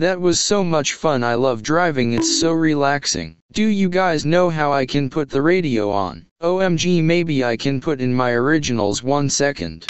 That was so much fun I love driving it's so relaxing. Do you guys know how I can put the radio on? OMG maybe I can put in my originals one second.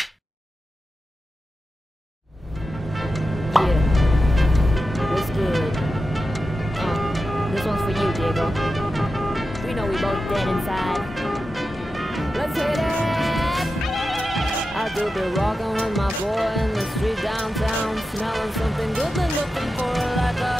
I do the rockin' with my boy in the street downtown, smelling something good, then looking for like a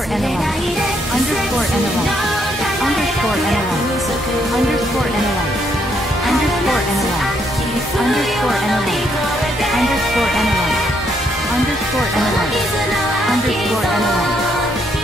Underscore NLI. Underscore NLI. Underscore NLI. Underscore NLI. Underscore NLI. Underscore NLI. Underscore NLI. Underscore NLI. Underscore NLI.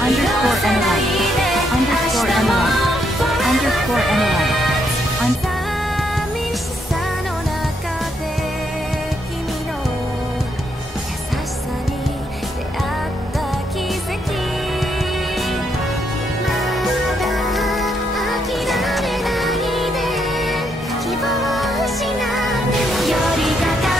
Underscore NLI.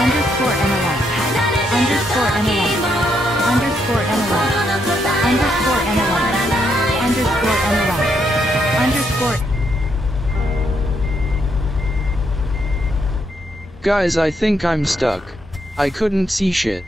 underscore MLF. Underscore MLF. Underscore Underscore Underscore Guys I think I'm stuck. I couldn't see shit.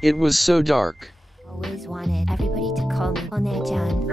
It was so dark. Always wanted everybody to call me One-chan.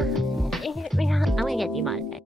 I'm gonna get demonetized.